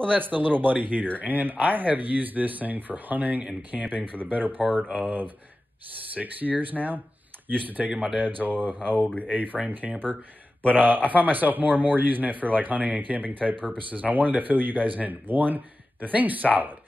Well, that's the little buddy heater. And I have used this thing for hunting and camping for the better part of six years now. Used to take it my dad's old A-frame camper. But uh, I find myself more and more using it for like hunting and camping type purposes. And I wanted to fill you guys in. One, the thing's solid.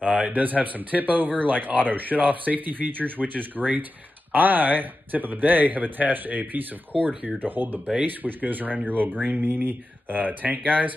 Uh, it does have some tip over, like auto shut off safety features, which is great. I, tip of the day, have attached a piece of cord here to hold the base, which goes around your little green meanie uh, tank guys.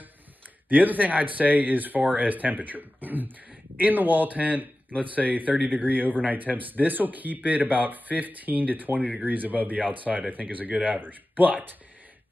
The other thing I'd say as far as temperature, in the wall tent, let's say 30 degree overnight temps, this will keep it about 15 to 20 degrees above the outside, I think is a good average. But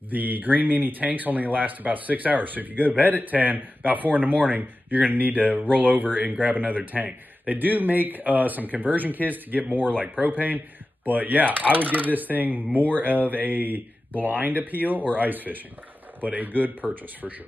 the Green Mini tanks only last about six hours. So if you go to bed at 10, about four in the morning, you're gonna need to roll over and grab another tank. They do make uh, some conversion kits to get more like propane, but yeah, I would give this thing more of a blind appeal or ice fishing, but a good purchase for sure.